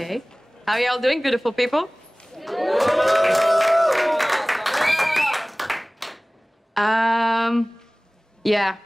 Okay. How are y'all doing, beautiful people? Um, yeah,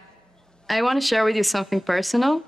I want to share with you something personal.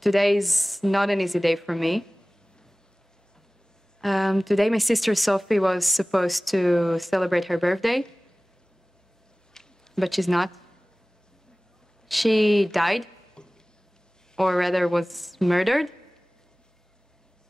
Today is not an easy day for me. Um, today, my sister Sophie was supposed to celebrate her birthday, but she's not. She died, or rather, was murdered.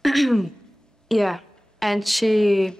yeah, and she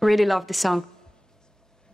really loved the song.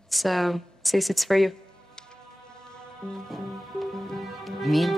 So, sis, it's for you. Mil,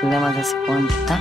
problema da seconda, tá?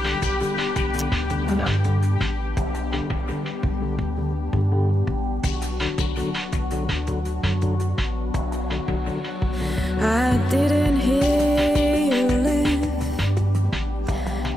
I didn't hear you leave.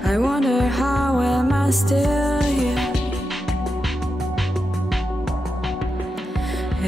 I wonder how am I still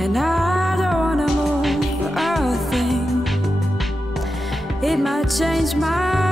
And I don't wanna move a thing. It might change my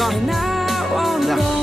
You're gone. And I won't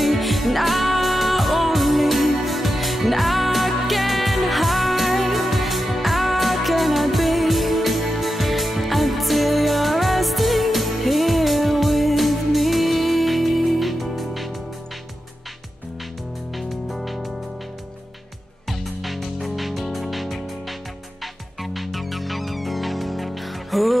Oh.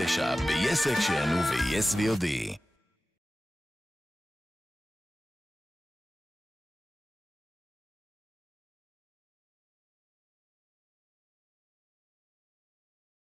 בתשע, ב-yes action וב-yes VOD.